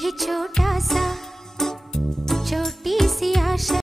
है छोटा सा।